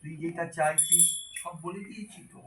তুই যেটা চাইছিস সব বলে দিয়েছি তো।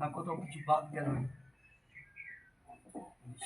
না কোথাও কিছু বাদ গেল না।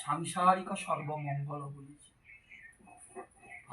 সাংসারিক সর্বমঙ্গল বলেছি।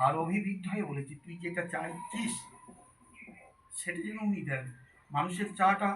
আর অভিবিদ্ধ হয়ে বলেছি তুই যেটা চাইছিস সেটা যেন উনি দেন। মানুষের চাটা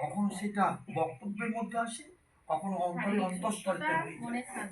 কখনো সেটা বক্তব্যের মধ্যে আসে কখনো অন্তরে অন্তঃস্থলতে হয়ে যায়।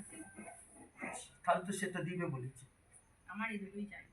তাহলে তো সেটা দিবে বলেছে। আমার এই দুটোই চাই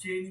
চেয়ে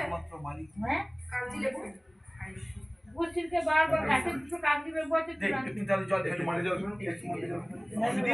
একমাত্র মালিক। হ্যাঁ? কাগজি লেবু? বারবার দুটো কাগজি তাহলে জল জল দিদি,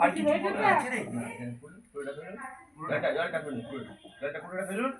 আর আছে রে? জলটা ফেলুন জলটা পুরোটা ফেলুন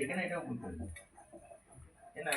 এখানে এটাও করতে হবে। এ না,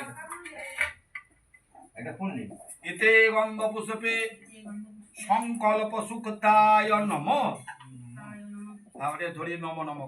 একটা নেই এতে গন্ধ পুষ্পে সংকল্প সুখতায় নম। তাহলে ধরি নম নম।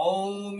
ওম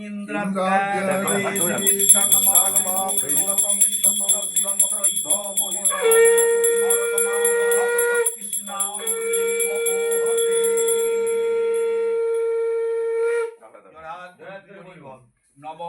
নম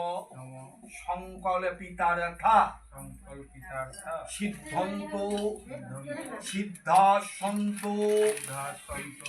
সংকল পিতার থা সিদ্ধান্ত সিদ্ধাসন্ত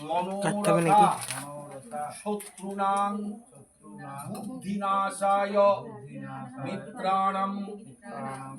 মনোরথা শত্রুনাং বুদ্ধিনাশায় মিত্রাণাম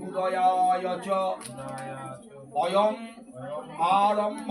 উদয়ায় চ অয়ম আরম্ভ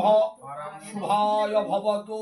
শুভায় ভবতু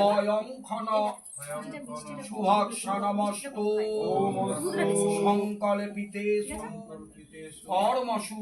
অয়ং খন শুভাক্ষণমস্তু সংকল্পিতেষু কর্মসু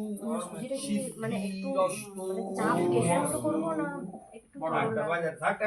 সিদ্ধিরস্তু একটু বড় থাকটা বাজার থাকটা